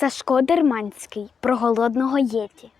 Сашко Дерманський про голодного єті.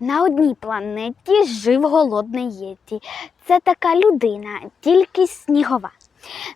На одній планеті жив голодний єті. Це така людина, тільки снігова.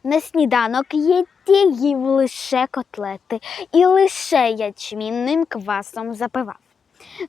На сніданок єті їв лише котлети і лише ячмінним квасом запивав.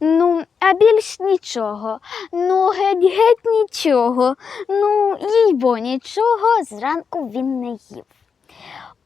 Ну, а більш нічого. Ну, геть-геть нічого. Ну, їй бо нічого зранку він не їв.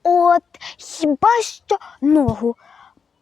От хіба що ногу,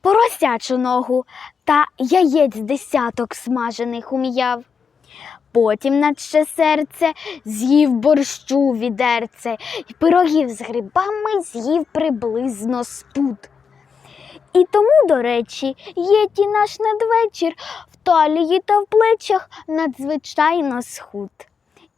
поросячу ногу та яєць десяток смажених ум'яв. Потім, наче серце, з'їв борщу відерце, і пирогів з грибами з'їв приблизно спуд. І тому, до речі, єті наш надвечір в талії та в плечах надзвичайно схуд.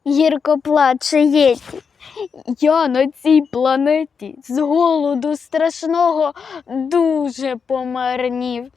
Гірко плаче єті. Я на цій планеті з голоду страшного дуже помарнів.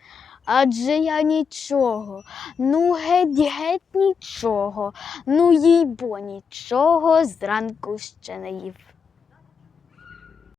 Адже я нічого, ну геть-геть нічого, ну їй бо нічого зранку ще не їв.